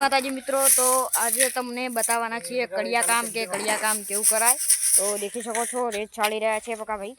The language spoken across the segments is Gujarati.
માતાજી મિત્રો, તો આજે તમને બતાવવાના છીએ કડિયા કામ કે કડિયા કામ કેવું કરાય. તો દેખી શકો છો, રેત છાળી રહ્યા છે પકા ભાઈ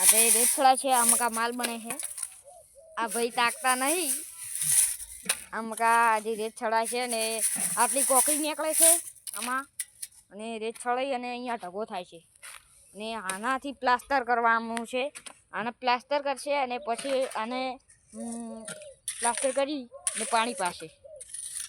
આજે રેત છોડા છે આમકા માલ બને છે. આ ભાઈ તાકતા નહીં. આમકા આજે રેત છડાય છે અને આટલી કોકરી નીકળે છે આમાં. અને રેત છડાઈ અને અહીંયા ઢગો થાય છે. ને આનાથી પ્લાસ્ટર કરવાનું છે. આને પ્લાસ્ટર કરશે અને પછી આને પ્લાસ્ટર કરી ને પાણી પાસે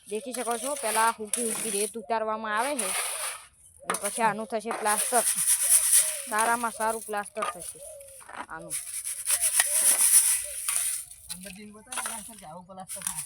દેખી શકો છો પહેલાં હુકી હુકી રેત ઉતારવામાં આવે છે. અને પછી આનું થશે પ્લાસ્ટર. સારામાં સારું પ્લાસ્ટર થશે આનું.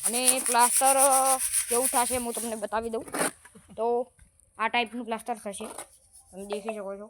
અને પ્લાસ્ટર કેવું થશે હું તમને બતાવી દઉં. તો આ ટાઈપનું પ્લાસ્ટર થશે. તમે દેખી શકો છો.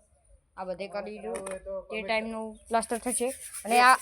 આ બધે કરી દો તે ટાઈપનું પ્લાસ્ટર થશે. અને આ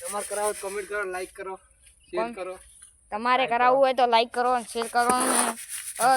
તમારે કરાવો કમેન્ટ કરો લાઈક કરો શેર કરો. તમારે કરાવવું હોય તો લાઈક કરો અને શેર કરો અને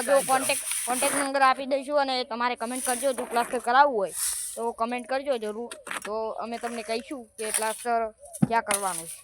જો કોન્ટેક કોન્ટેક નંબર આપી દઈશું અને તમારે કમેન્ટ કરજો જો પ્લાસ્ટર કરાવવું હોય તો કમેન્ટ કરજો જરૂર. તો અમે તમને કહીશું કે પ્લાસ્ટર ક્યાં કરવાનું છે.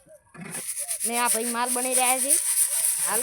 ને આ ભાઈ માલ બની રહ્યા છે. હાલ.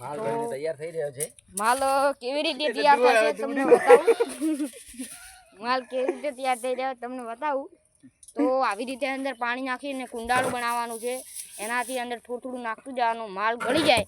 માલ તૈયાર થઈ રહ્યો છે. માલ કેવી રીતે તૈયાર થશે તમને બતાવું. માલ કેવી રીતે તૈયાર થઈ રહ્યો તમને બતાવું. તો આવી રીતે અંદર પાણી નાખીને કુંડાળું બનાવવાનું છે. એનાથી અંદર થોડું થોડું નાખતું જવાનું માલ ગળી જાય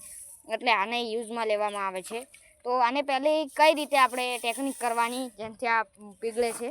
એટલે આને યુઝમાં લેવામાં આવે છે. તો આને પહેલે કઈ રીતે આપણે ટેકનિક કરવાની જેમથી આ પીગળે છે?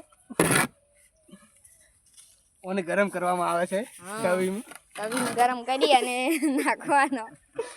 ઓને ગરમ કરવામાં આવે છે. તવીમાં. તવીને ગરમ કરી અને નાખવાનો.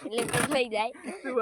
એટલે પીગળાઈ જાય.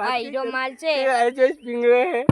આ હીરો માલ છે. પીંગળે